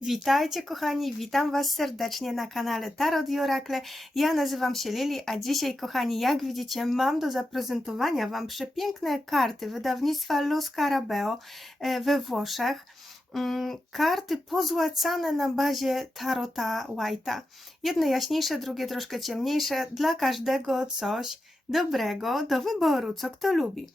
Witajcie kochani, witam Was serdecznie na kanale Tarot i Orakle. Ja nazywam się Lili, a dzisiaj kochani, jak widzicie, mam do zaprezentowania Wam przepiękne karty wydawnictwa Lo Scarabeo e, we Włoszech. Mm, Karty pozłacane na bazie Tarota White'a. Jedne jaśniejsze, drugie troszkę ciemniejsze. Dla każdego coś dobrego do wyboru, co kto lubi.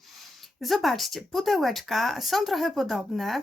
Zobaczcie, pudełeczka są trochę podobne.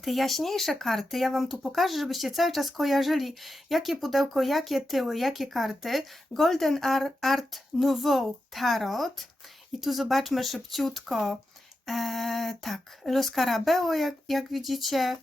Te jaśniejsze karty, ja Wam tu pokażę, żebyście cały czas kojarzyli, jakie pudełko, jakie tyły, jakie karty. Golden Ar- Art Nouveau Tarot. I tu zobaczmy szybciutko. E, tak, Lo Scarabeo, jak, jak widzicie.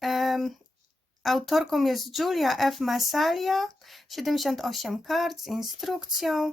Em, autorką jest Julia F. Massalia. 78 kart z instrukcją.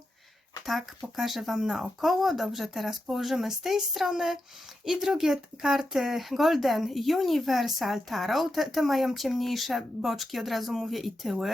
Tak, pokażę Wam naokoło. Dobrze, teraz położymy z tej strony. I drugie karty Golden Universal Tarot. Te, te mają ciemniejsze boczki, od razu mówię, i tyły.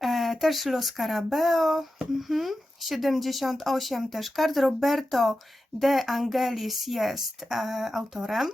E, też Lo Scarabeo. Mhm. 78 też kart. Roberto De Angelis jest e, autorem.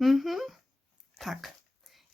Mhm. Tak.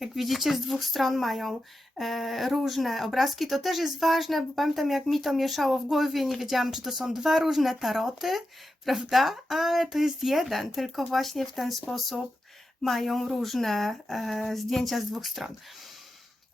Jak widzicie, z dwóch stron mają e, różne obrazki. To też jest ważne, bo pamiętam, jak mi to mieszało w głowie, nie wiedziałam, czy to są dwa różne taroty, prawda? Ale to jest jeden, tylko właśnie w ten sposób mają różne e, zdjęcia z dwóch stron.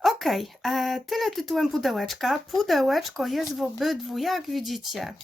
Ok, e, tyle tytułem pudełeczka. Pudełeczko jest w obydwu, jak widzicie,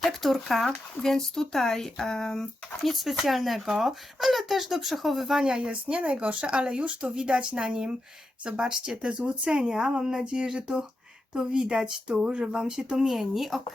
tekturka, więc tutaj em, nic specjalnego, ale też do przechowywania jest nie najgorsze, ale już to widać na nim. Zobaczcie te złocenia. Mam nadzieję, że to, to widać tu, że Wam się to mieni. Ok,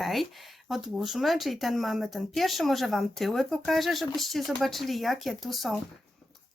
odłóżmy, czyli ten mamy ten pierwszy. Może Wam tyły pokażę, żebyście zobaczyli, jakie tu są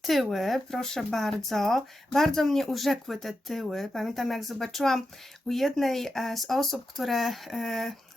tyły, proszę bardzo. Bardzo mnie urzekły te tyły. Pamiętam, jak zobaczyłam u jednej e, z osób, które e,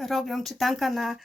robią czytanka na,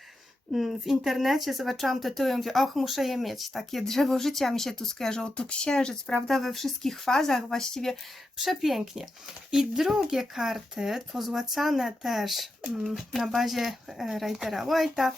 w internecie, zobaczyłam te tyły i mówię, och, muszę je mieć. Takie drzewo życia mi się tu skojarzyło, tu księżyc, prawda, we wszystkich fazach, właściwie przepięknie. I drugie karty, pozłacane też mm, na bazie e, Ridera White'a,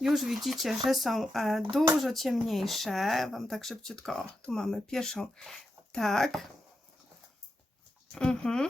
już widzicie, że są e, dużo ciemniejsze. Wam tak szybciutko, o, tu mamy pierwszą, tak. Mhm.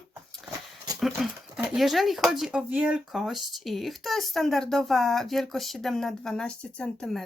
E, Jeżeli chodzi o wielkość ich, to jest standardowa wielkość 7 na 12 cm.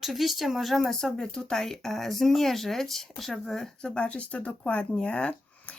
Oczywiście możemy sobie tutaj e, zmierzyć, żeby zobaczyć to dokładnie.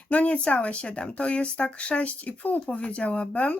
No niecałe 7, to jest tak 6,5 powiedziałabym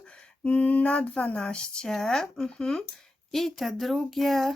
na 12. Mhm. I te drugie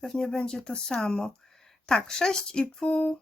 pewnie będzie to samo. Tak, 6,5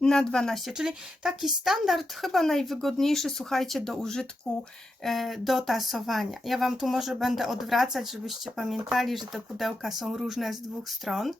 na 12, czyli taki standard chyba najwygodniejszy, słuchajcie, do użytku, e, do tasowania. Ja Wam tu może będę odwracać, żebyście pamiętali, że te pudełka są różne z dwóch stron.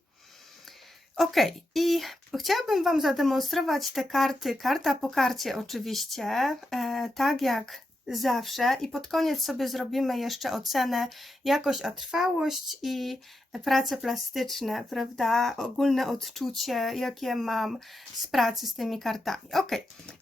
Ok, i chciałabym Wam zademonstrować te karty, karta po karcie oczywiście, e, tak jak zawsze. I pod koniec sobie zrobimy jeszcze ocenę jakość, a trwałość i prace plastyczne, prawda? Ogólne odczucie, jakie mam z pracy z tymi kartami. Ok,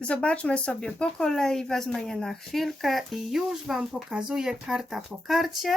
zobaczmy sobie po kolei, wezmę je na chwilkę i już Wam pokazuję karta po karcie.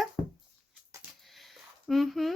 Mhm.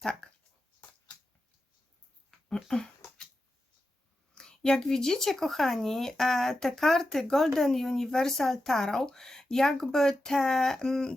Tak. Jak widzicie, kochani, e, te karty Golden Universal Tarot, jakby te, mm,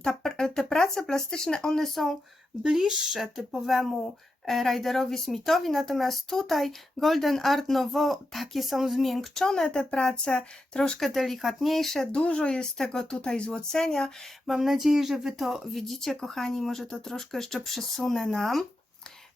te prace plastyczne, one są bliższe typowemu e, Riderowi Smithowi, natomiast tutaj Golden Art Nouveau, takie są zmiękczone te prace, troszkę delikatniejsze, dużo jest tego tutaj złocenia. Mam nadzieję, że Wy to widzicie, kochani, może to troszkę jeszcze przesunę nam.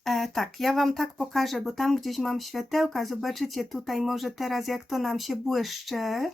E, tak, ja Wam tak pokażę, bo tam gdzieś mam światełka. Zobaczycie tutaj może teraz, jak to nam się błyszczy.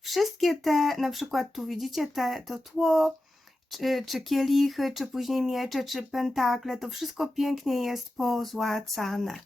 Wszystkie te, na przykład tu widzicie te, to tło, czy, czy kielichy, czy później miecze, czy pentakle, to wszystko pięknie jest pozłacane.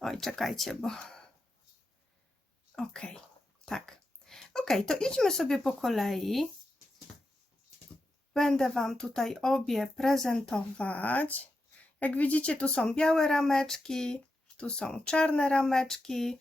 Oj, czekajcie, bo... Okej, tak. Okej, to idźmy sobie po kolei. Będę Wam tutaj obie prezentować. Jak widzicie, tu są białe rameczki, tu są czarne rameczki.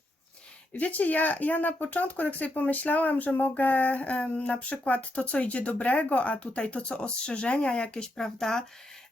Wiecie, ja, ja na początku tak sobie pomyślałam, że mogę em, na przykład to, co idzie dobrego, a tutaj to, co ostrzeżenia jakieś, prawda,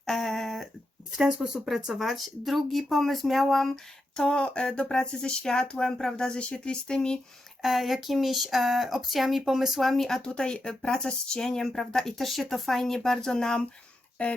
e, w ten sposób pracować. Drugi pomysł miałam to e, do pracy ze światłem, prawda, ze świetlistymi e, jakimiś e, opcjami, pomysłami, a tutaj e, praca z cieniem, prawda, i też się to fajnie bardzo nam,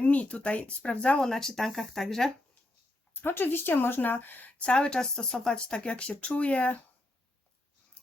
mi tutaj sprawdzało na czytankach także. Oczywiście można cały czas stosować tak, jak się czuje.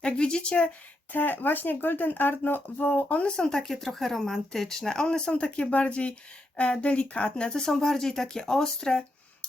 Jak widzicie, te właśnie Golden Art Nouveau, one są takie trochę romantyczne, one są takie bardziej e, delikatne, te są bardziej takie ostre.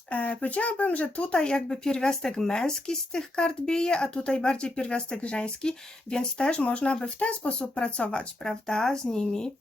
E, powiedziałabym, że tutaj jakby pierwiastek męski z tych kart bije, a tutaj bardziej pierwiastek żeński, więc też można by w ten sposób pracować, prawda, z nimi.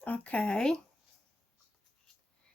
Okej.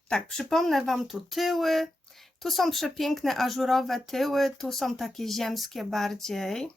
Tak, przypomnę Wam tu tyły. Tu są przepiękne ażurowe tyły, tu są takie ziemskie bardziej.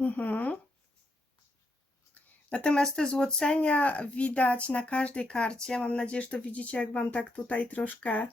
Mhm. Natomiast te złocenia widać na każdej karcie. Mam nadzieję, że to widzicie, jak Wam tak tutaj troszkę.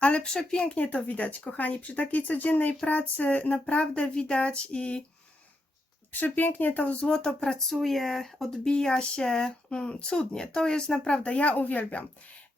Ale przepięknie to widać, kochani. Przy takiej codziennej pracy naprawdę widać i przepięknie to złoto pracuje, odbija się. Mm, cudnie. To jest naprawdę, ja uwielbiam.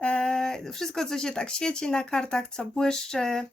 E, wszystko, co się tak świeci na kartach, co błyszczy,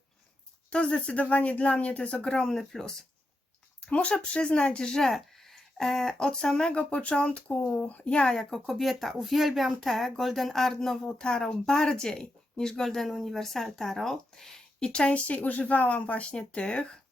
to zdecydowanie dla mnie to jest ogromny plus. Muszę przyznać, że e, od samego początku ja jako kobieta uwielbiam te Golden Art Nouveau Tarot bardziej niż Golden Universal Tarot i częściej używałam właśnie tych.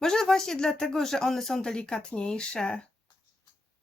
Może właśnie dlatego, że one są delikatniejsze,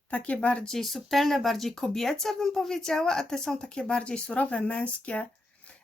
takie bardziej subtelne, bardziej kobiece bym powiedziała, a te są takie bardziej surowe, męskie.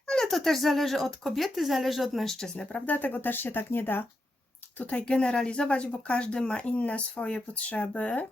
Ale to też zależy od kobiety, zależy od mężczyzny, prawda? Tego też się tak nie da tutaj generalizować, bo każdy ma inne swoje potrzeby.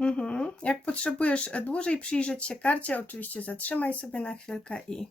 Mhm. Jak potrzebujesz dłużej przyjrzeć się karcie, oczywiście zatrzymaj sobie na chwilkę i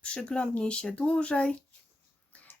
przyglądnij się dłużej.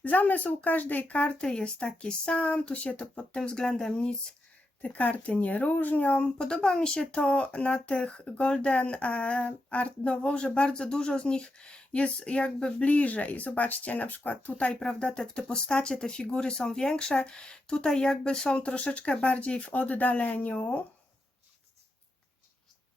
Zamysł każdej karty jest taki sam, tu się to pod tym względem nic te karty nie różnią. Podoba mi się to na tych Golden e, Art Nouveau, że bardzo dużo z nich jest jakby bliżej. Zobaczcie, na przykład tutaj, prawda, te, te postacie, te figury są większe. Tutaj jakby są troszeczkę bardziej w oddaleniu.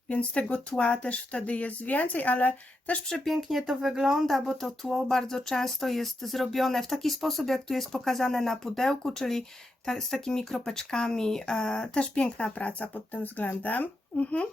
Więc tego tła też wtedy jest więcej, ale też przepięknie to wygląda, bo to tło bardzo często jest zrobione w taki sposób, jak tu jest pokazane na pudełku, czyli ta, z takimi kropeczkami. E, też piękna praca pod tym względem. Mhm.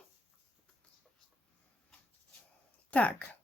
Tak.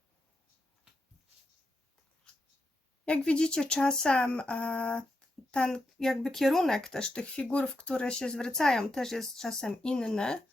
Jak widzicie, czasem e, ten jakby kierunek też tych figur, które się zwracają, też jest czasem inny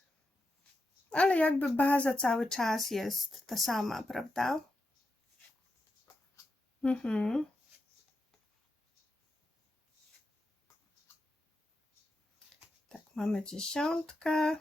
ale jakby baza cały czas jest ta sama, prawda? Mhm. Tak, mamy dziesiątkę.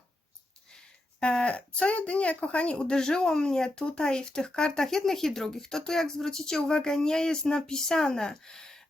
E, co jedynie, kochani, uderzyło mnie tutaj w tych kartach jednych i drugich, to tu jak zwrócicie uwagę, nie jest napisane,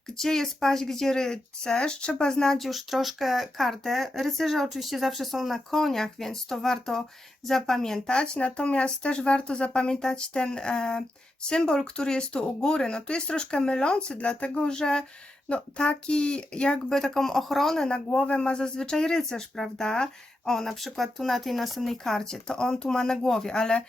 gdzie jest paść, gdzie rycerz. Trzeba znać już troszkę kartę. Rycerze oczywiście zawsze są na koniach, więc to warto zapamiętać. Natomiast też warto zapamiętać ten e, symbol, który jest tu u góry. No tu jest troszkę mylący, dlatego że no, taki jakby taką ochronę na głowę ma zazwyczaj rycerz, prawda? O, na przykład tu na tej następnej karcie, to on tu ma na głowie, ale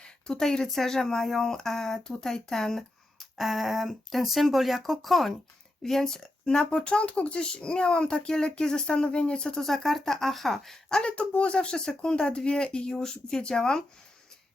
tutaj rycerze mają e, tutaj ten, e, ten symbol jako koń. Więc na początku gdzieś miałam takie lekkie zastanowienie, co to za karta, aha, ale to było zawsze sekunda, dwie i już wiedziałam.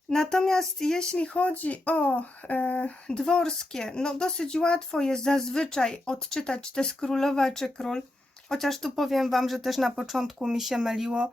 Natomiast jeśli chodzi o e, dworskie, no dosyć łatwo jest zazwyczaj odczytać, czy to jest królowa, czy król. Chociaż tu powiem Wam, że też na początku mi się myliło.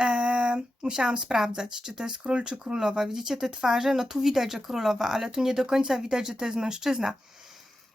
E, musiałam sprawdzać, czy to jest król, czy królowa. Widzicie te twarze? No tu widać, że królowa, ale tu nie do końca widać, że to jest mężczyzna.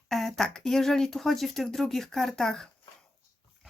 E, tak, jeżeli tu chodzi w tych drugich kartach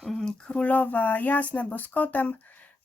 mm, królowa jasne, bo z kotem,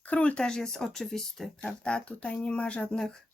król też jest oczywisty, prawda? Tutaj nie ma żadnych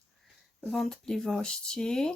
wątpliwości.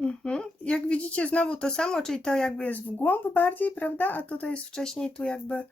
Mhm. Jak widzicie znowu to samo, czyli to jakby jest w głąb bardziej, prawda? A tutaj jest wcześniej tu jakby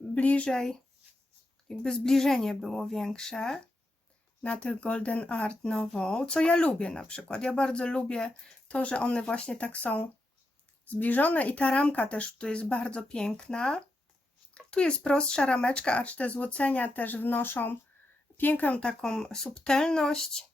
bliżej jakby zbliżenie było większe na tych Golden Art Nouveau, co ja lubię na przykład. Ja bardzo lubię to, że one właśnie tak są zbliżone i ta ramka też tu jest bardzo piękna. Tu jest prostsza rameczka, acz te złocenia też wnoszą piękną taką subtelność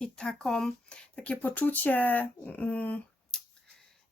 i taką, takie poczucie, mm,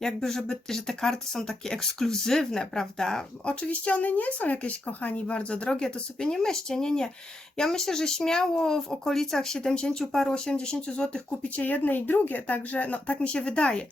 jakby, żeby, że te karty są takie ekskluzywne, prawda? Oczywiście one nie są jakieś, kochani, bardzo drogie, to sobie nie myślcie, nie, nie. Ja myślę, że śmiało w okolicach 70 paru, 80 zł kupicie jedne i drugie, także, no, tak mi się wydaje.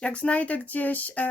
Jak znajdę gdzieś e,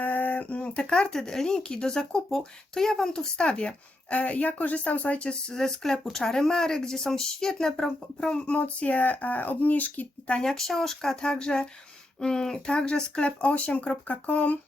mm, te karty, linki do zakupu, to ja Wam tu wstawię. E, Ja korzystam, słuchajcie, ze sklepu Czary Mary, gdzie są świetne pro, promocje, e, obniżki, tania książka, także, także sklep 8.com,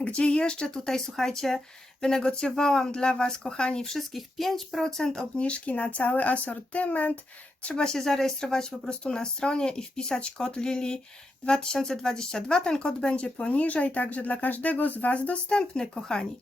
gdzie jeszcze tutaj, słuchajcie, wynegocjowałam dla Was, kochani, wszystkich 5% obniżki na cały asortyment. Trzeba się zarejestrować po prostu na stronie i wpisać kod Lili 2022. Ten kod będzie poniżej, także dla każdego z Was dostępny, kochani.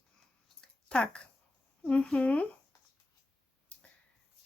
Tak. Mhm.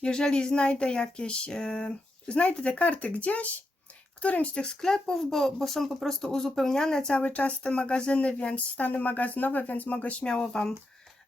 Jeżeli znajdę jakieś, e, znajdę te karty gdzieś, którymś z tych sklepów, bo, bo są po prostu uzupełniane cały czas te magazyny, więc stany magazynowe, więc mogę śmiało Wam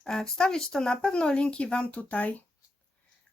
e, wstawić, to na pewno linki Wam tutaj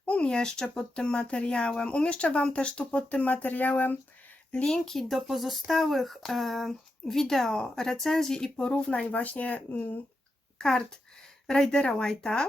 umieszczę pod tym materiałem. Umieszczę Wam też tu pod tym materiałem linki do pozostałych e, wideo, recenzji i porównań właśnie mm, kart Raidera White'a,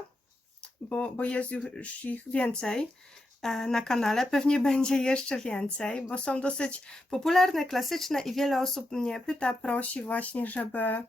bo, bo jest już ich więcej na kanale. Pewnie będzie jeszcze więcej, bo są dosyć popularne, klasyczne i wiele osób mnie pyta, prosi właśnie, żeby,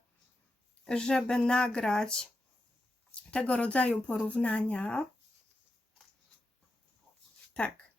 żeby nagrać tego rodzaju porównania. Tak.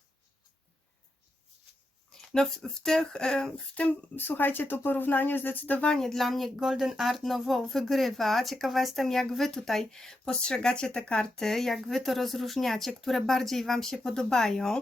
No w, w, tych, e, w tym, słuchajcie, to porównaniu zdecydowanie dla mnie Golden Art Nouveau wygrywa. Ciekawa jestem, jak Wy tutaj postrzegacie te karty, jak Wy to rozróżniacie, które bardziej Wam się podobają.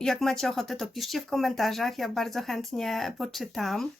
Jak macie ochotę, to piszcie w komentarzach, ja bardzo chętnie poczytam.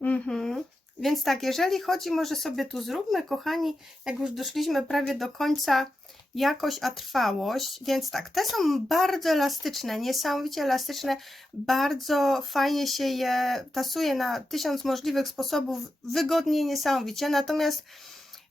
Mhm. Więc tak, jeżeli chodzi, może sobie tu zróbmy, kochani, jak już doszliśmy prawie do końca, jakość a trwałość. Więc tak, te są bardzo elastyczne, niesamowicie elastyczne, bardzo fajnie się je tasuje na tysiąc możliwych sposobów, wygodnie, niesamowicie. Natomiast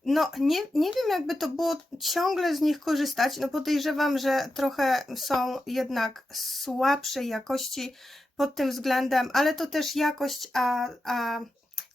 no, nie, nie wiem, jakby to było ciągle z nich korzystać. No, podejrzewam, że trochę są jednak słabszej jakości pod tym względem, ale to też jakość, a, a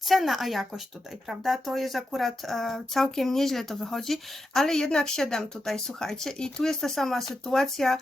cena, a jakość tutaj, prawda? To jest akurat e, całkiem nieźle to wychodzi, ale jednak 7 tutaj, słuchajcie, i tu jest ta sama sytuacja.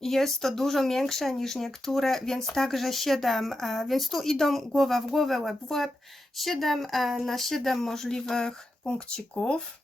Jest to dużo większe niż niektóre, więc także 7, e, więc tu idą głowa w głowę, łeb w łeb. 7 e, na 7 możliwych punkcików.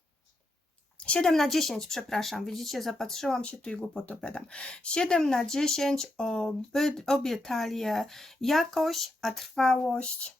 7 na 10, przepraszam, widzicie, zapatrzyłam się tu i głupot opowiadam. 7 na 10, oby, obie talie, jakość, a trwałość,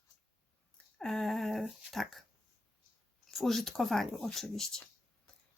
e, tak, w użytkowaniu oczywiście.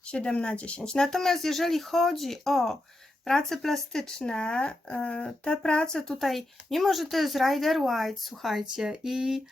7 na 10. Natomiast jeżeli chodzi o prace plastyczne, e, te prace tutaj, mimo że to jest Rider White, słuchajcie, i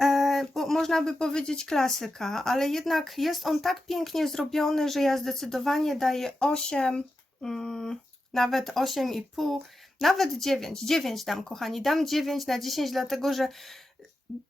e, bo można by powiedzieć klasyka, ale jednak jest on tak pięknie zrobiony, że ja zdecydowanie daję 8, mm, nawet 8,5, nawet 9. 9 dam, kochani. Dam 9 na 10, dlatego że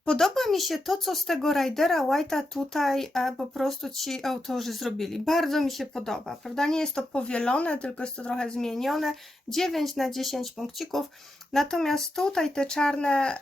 podoba mi się to, co z tego Ridera White'a tutaj e, po prostu ci autorzy zrobili. Bardzo mi się podoba, prawda? Nie jest to powielone, tylko jest to trochę zmienione. 9 na 10 punkcików. Natomiast tutaj te czarne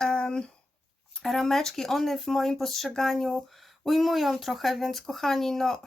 rameczki, one w moim postrzeganiu ujmują trochę, więc kochani, no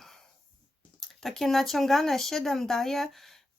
takie naciągane 7 daje,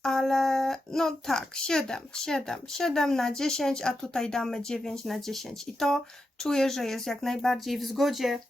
ale no tak, 7, 7, 7 na 10, a tutaj damy 9 na 10 i to czuję, że jest jak najbardziej w zgodzie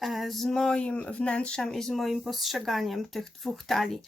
e, z moim wnętrzem i z moim postrzeganiem tych dwóch talii.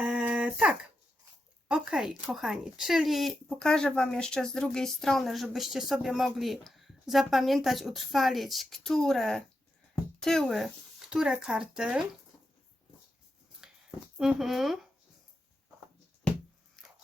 E, tak, ok, kochani, czyli pokażę Wam jeszcze z drugiej strony, żebyście sobie mogli zapamiętać, utrwalić, które tyły, które karty. Mhm.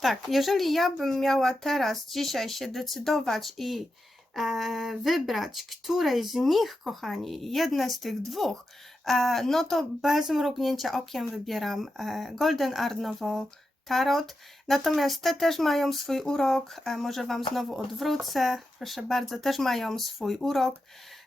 Tak, jeżeli ja bym miała teraz, dzisiaj się decydować i e, wybrać której z nich, kochani, jedne z tych dwóch, e, no to bez mrugnięcia okiem wybieram e, Golden Arnowo Tarot. Natomiast te też mają swój urok, e, może Wam znowu odwrócę, proszę bardzo, też mają swój urok.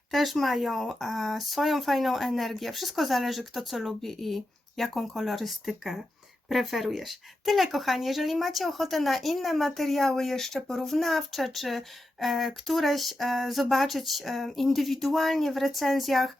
też mają e, swoją fajną energię. Wszystko zależy, kto co lubi i jaką kolorystykę preferujesz. Tyle, kochani. Jeżeli macie ochotę na inne materiały jeszcze porównawcze, czy e, któreś e, zobaczyć e, indywidualnie w recenzjach,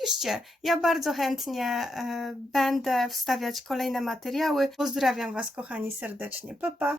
piszcie. Ja bardzo chętnie e, będę wstawiać kolejne materiały. Pozdrawiam Was, kochani, serdecznie. Pa, pa.